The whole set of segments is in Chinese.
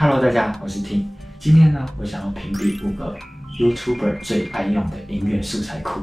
Hello，大家，我是 Tim。今天呢，我想要评比五个 YouTuber 最爱用的音乐素材库，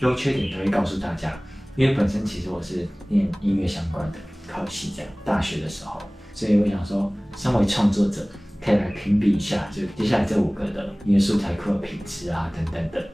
优缺点都会告诉大家。因为本身其实我是念音乐相关的科系，这样大学的时候，所以我想说，身为创作者，可以来评比一下，就接下来这五个的音乐素材库的品质啊，等等等。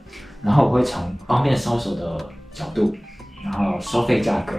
然后我会从方便搜索的角度，然后收费价格、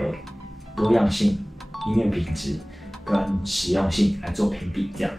多样性、音乐品质跟实用性来做评比，这样。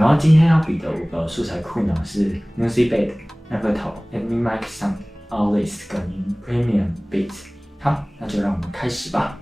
然后今天要比的五个素材库呢是 Musicbed、Avatar、Amy Mike Sound、Always 跟 Premium Beat。好，那就让我们开始吧。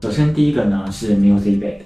首先第一个呢是 Musicbed，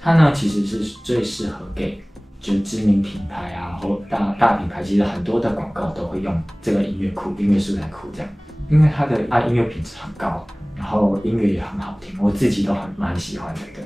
它呢其实是最适合给就是知名品牌啊或大大品牌，其实很多的广告都会用这个音乐库、音乐素材库这样，因为它的它音乐品质很高，然后音乐也很好听，我自己都很蛮喜欢的。对，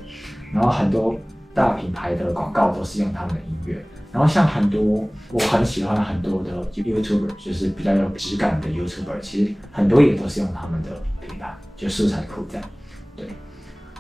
然后很多大品牌的广告都是用他们的音乐。然后像很多我很喜欢很多的 YouTuber，就是比较有质感的 YouTuber，其实很多也都是用他们的品牌，就素材库这样。对，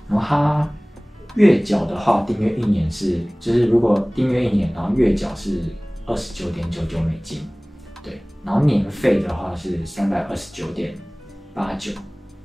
然后它月缴的话，订阅一年是，就是如果订阅一年，然后月缴是二十九点九九美金，对，然后年费的话是三百二十九点八九，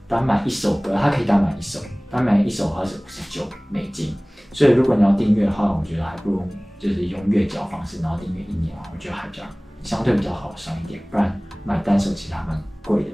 单买一首歌，它可以单买一首，单买一首的话是五十九美金，所以如果你要订阅的话，我觉得还不如。就是用月缴方式，然后订阅一年我觉得还比较相对比较好上一点，不然买单手其实还蛮贵的，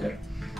对，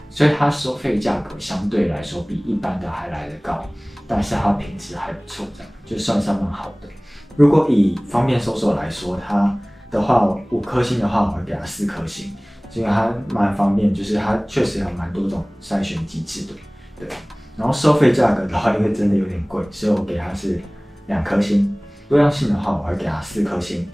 所以它收费价格相对来说比一般的还来得高，但是它品质还不错，这样就算上蛮好的。如果以方便搜索来说，它的话五颗星的话，我会给它四颗星，因为它蛮方便，就是它确实有蛮多种筛选机制的，对。然后收费价格的话，因为真的有点贵，所以我给它是两颗星。多样性的话，我会给它四颗星，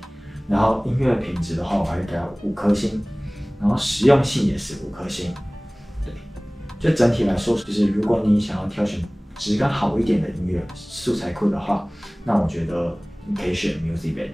然后音乐品质的话，我会给它五颗星，然后实用性也是五颗星。对，就整体来说，就是如果你想要挑选质感好一点的音乐素材库的话，那我觉得你可以选 Musicbed。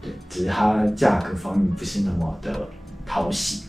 对，只是它价格方面不是那么的讨喜。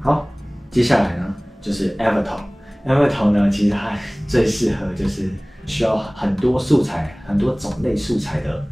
好，接下来呢就是 Avatar。Avatar 呢，其实它最适合就是需要很多素材、很多种类素材的。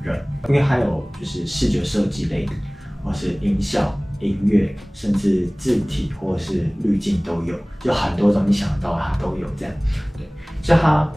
人，因为还有就是视觉设计类的，或是音效、音乐，甚至字体或是滤镜都有，就很多种你想得到它都有这样。对，所以它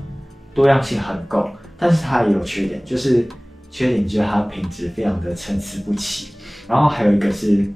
多样性很够，但是它也有缺点，就是缺点就是它品质非常的参差不齐。然后还有一个是，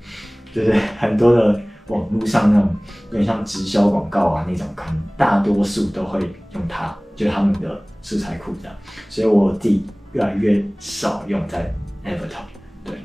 就是很多的网络上那种有点像直销广告啊那种，可能大多数都会用它，就他们的素材库这样。所以我自己。越来越少用在 Avatar，对。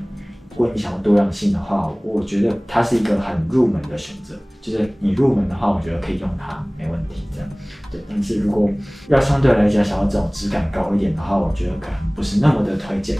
如果你想要多样性的话，我觉得它是一个很入门的选择。就是你入门的话，我觉得可以用它，没问题。这样，对。但是如果要相对来讲想要这种质感高一点的话，我觉得可能不是那么的推荐。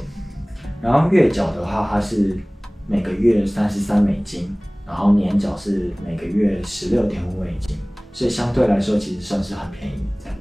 然后月缴的话，它是每个月三十三美金，然后年缴是每个月十六点五美金，所以相对来说其实算是很便宜。这样。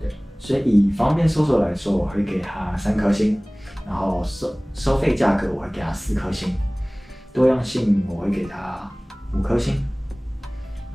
对所以以方便搜索来说，我会给它三颗星，然后收收费价格我会给它四颗星，多样性我会给它五颗星，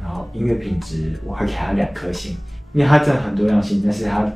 然后音乐品质我会给它两颗星，因为它真的很多样性，但是它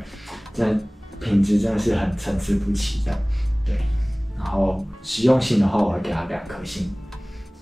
真的品质真的是很参差不齐的，对。然后实用性的话，我会给它两颗星。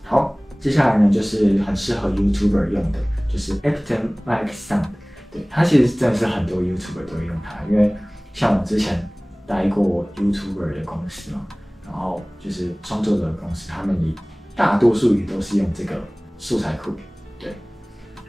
好，接下来呢就是很适合 YouTuber 用的，就是 Apton Mic Sound。对它其实真的是很多 YouTuber 都会用它，因为像我之前待过 YouTuber 的公司嘛，然后就是创作者公司，他们也大多数也都是用这个素材库。对，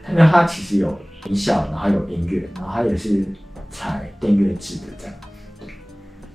因为它其实有音效，然后有音乐，然后它也是采订阅制的这样。对，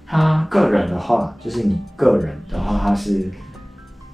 它个人的话，就是你个人的话，它是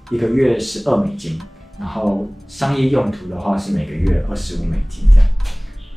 一个月十二美金，然后商业用途的话是每个月二十五美金这样。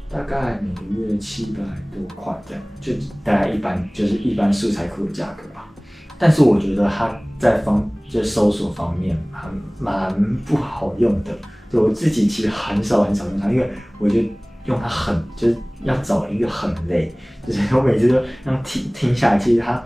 大概每个月七百多块这样，就大概一般就是一般素材库的价格吧。但是我觉得它在方就搜索方面很蛮不好用的。就我自己其实很少很少用它，因为我觉得用它很就是要找一个很累，就是我每次都让听听下来，其实它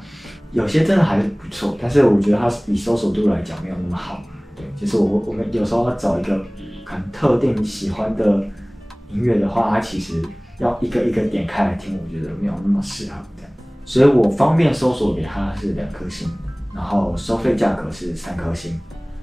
有些真的还是不错，但是我觉得它比搜索度来讲没有那么好。对，就是我我们有时候要找一个很特定喜欢的。音乐的话，它其实要一个一个点开来听，我觉得没有那么适合这样。所以我方便搜索给他是两颗星，然后收费价格是三颗星，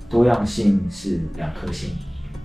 多样性是两颗星，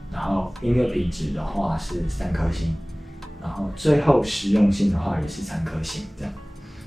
然后音乐品质的话是三颗星，然后最后实用性的话也是三颗星这样。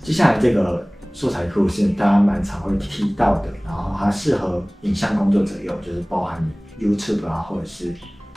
接下来这个素材库是大家蛮常会提到的，然后它适合影像工作者用，就是包含 YouTube 啊或者是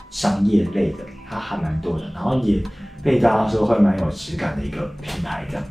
商业类的，它还蛮多的，然后也被大家说会蛮有质感的一个平台这样。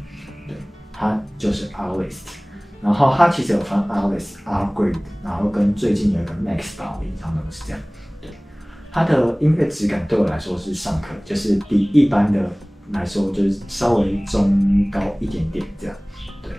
对，它就是 Artlist，然后它其实有分 Artlist、Upgrade，然后跟最近有一个 Max 版，我印象中是这样。对，它的音乐质感对我来说是尚可，就是比一般的。来说就是稍微中高一点点这样，对。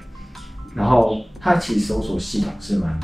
然后它其实搜索系统是蛮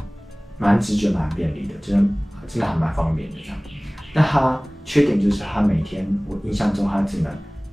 蛮直觉、蛮便利的，就是真的还蛮方便的这样。但它缺点就是它每天我印象中它只能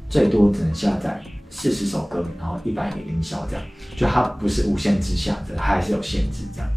最多只能下载四十首歌，然后一百个音效这样，就它不是无限制下载，它还是有限制这样。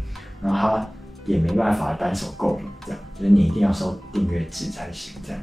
然后它也没办法单手购买这样，就是你一定要收订阅制才行这样。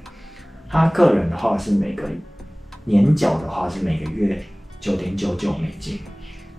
它个人的话是每个。年缴的话是每个月九点九九美金，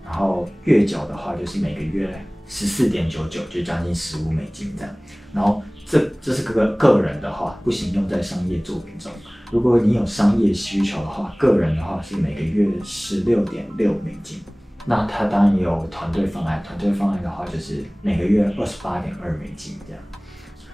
然后月缴的话就是每个月十四点九九，就将近十五美金这样。然后这这是个个人的话，不行用在商业作品中。如果你有商业需求的话，个人的话是每个月十六点六美金。那它当然有团队方案，团队方案的话就是每个月二十八点二美金这样。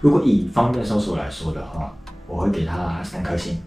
如果以方便搜索来说的话，我会给它三颗星。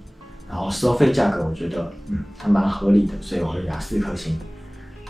然后收费价格我觉得嗯还蛮合理的，所以我会给它四颗星。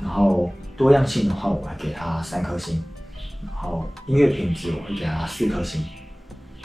然后多样性的话，我会给它三颗星。然后音乐品质我会给它四颗星。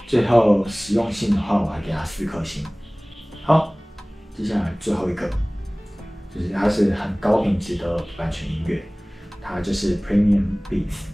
最后实用性的话，我还给它四颗星。好，接下来最后一个，就是它是很高品质的版权音乐，它就是 Premium Beats。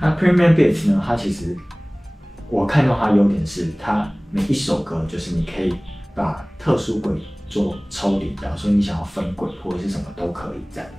它 Premium Beats 呢，它其实我看到它优点是它每一首歌就是你可以。把特殊轨做抽离掉，所以你想要分轨或者是什么都可以这样，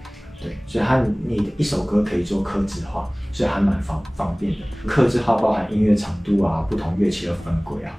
对，所以它你的一首歌可以做刻字化，所以还蛮方方便的。刻字化包含音乐长度啊，不同乐器的分轨啊，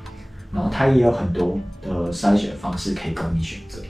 然后它也有很多的筛选方式可以供你选择，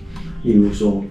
例如说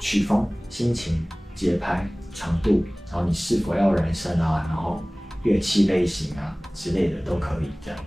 曲风、心情、节拍、长度，然后你是否要人声啊，然后乐器类型啊之类的都可以这样，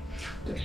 对，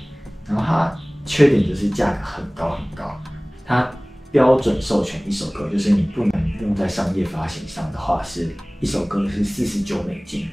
然后它。缺点就是价格很高很高，它标准授权一首歌，就是你不能用在商业发行上的话，是一首歌是四十九美金，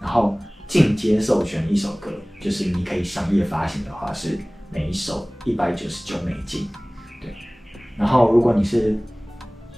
然后进阶授权一首歌，就是你可以商业发行的话，是每一首一百九十九美金，对，然后如果你是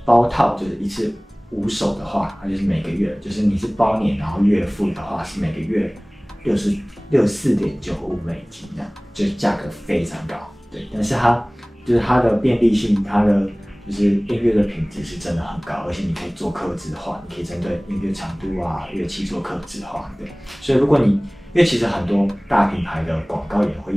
包套，就是一次五首的话，它就是每个月，就是你是包年然后月付的话，是每个月。六十六四点九五美金这样，就是价格非常高，对。但是它就是它的便利性，它的就是音乐的品质是真的很高，而且你可以做刻字化，你可以针对音乐长度啊、乐器做刻字化，对。所以如果你因为其实很多大品牌的广告也会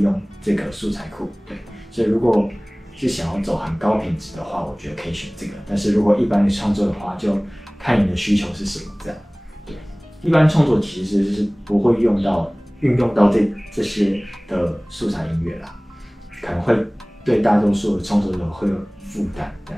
用这个素材库，对。所以如果是想要走很高品质的话，我觉得可以选这个。但是如果一般的创作的话，就看你的需求是什么这样。对一般创作其实是不会用到运用到这这些的素材音乐啦，可能会对大多数的创作者会有负担。对，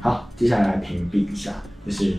好，接下来来屏蔽一下，就是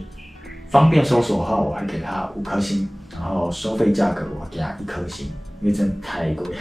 方便搜索的话，我会给它五颗星，然后收费价格我给它一颗星，因为真的太贵。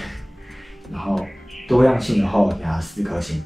然后多样性的话，我给它四颗星，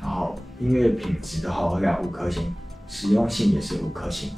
然后音乐品质的话，我给它五颗星，实用性也是五颗星。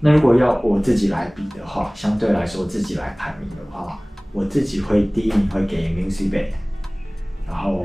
那如果要我自己来比的话，相对来说自己来排名的话，我自己会第一名会给 Music Bed，然后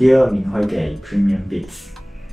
第二名会给 Premium Beats，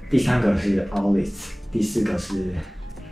第三个是 a l l i s 第四个是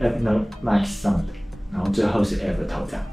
e v n Max Sound，然后最后是 Everto 这样。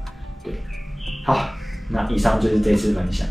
对，好，那以上就是这次分享。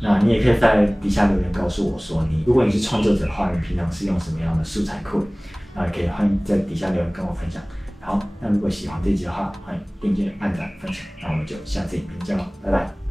那你也可以在底下留言告诉我说，你如果你是创作者的话，你平常是用什么样的素材库？那也可以欢迎在底下留言跟我分享。好，那如果喜欢这集的话，欢迎订阅、按赞、分享。那我们就下次影片见喽，拜拜。